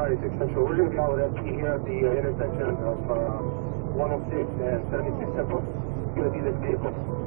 Hi, 6 Central. We're going to be out with here at the uh, intersection of uh, 106 and 76 Central. It's going to be this vehicle.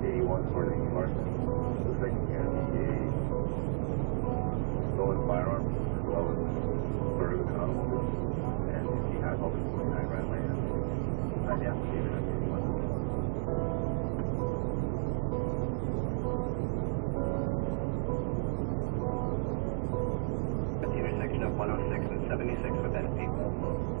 For that people.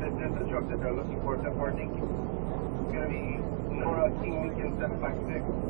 that, that's the job that they're looking for. Supporting it's going to be more like English and 756.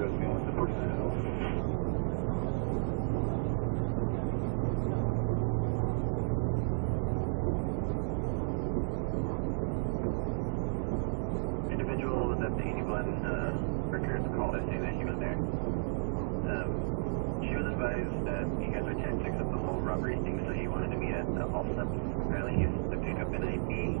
really useful to pick up an IP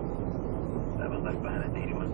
that was left behind at 81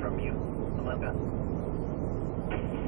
from you, Melinda.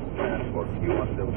And for you, I'm still.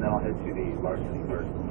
now I'll head to the varsity first.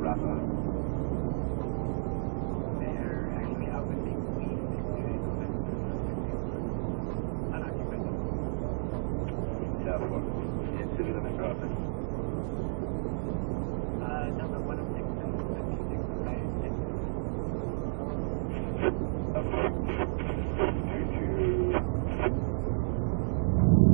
rather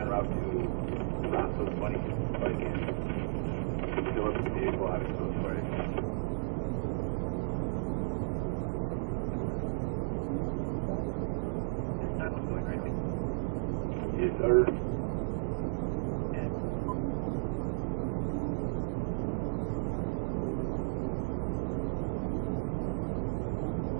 en route to Roscoe's Money Bike and deliver the vehicle out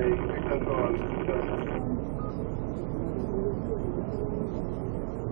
Central on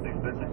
Six Spencer?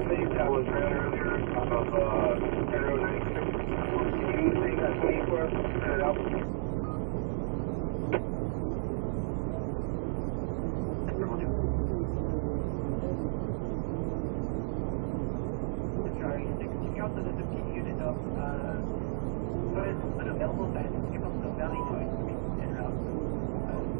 I think that was ran earlier off of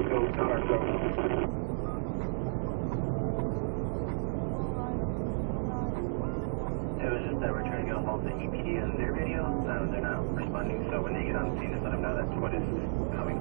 chemicals, not ourselves. that we're the EPD on their video. They're not responding, so when they get on scene, just let know that's what is coming.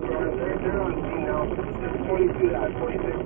They're on scene now. 22 uh, 46.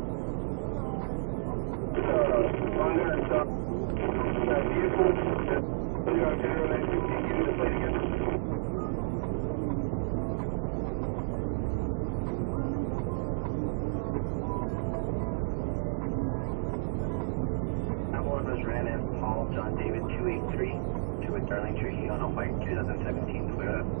John David 283 to a Darling Tree on a white 2017 Toyota.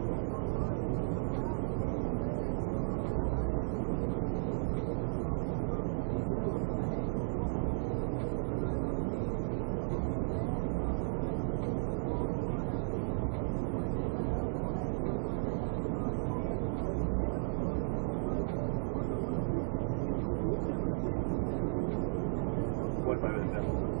One five is down. No.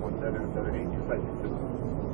One seven seven eight two five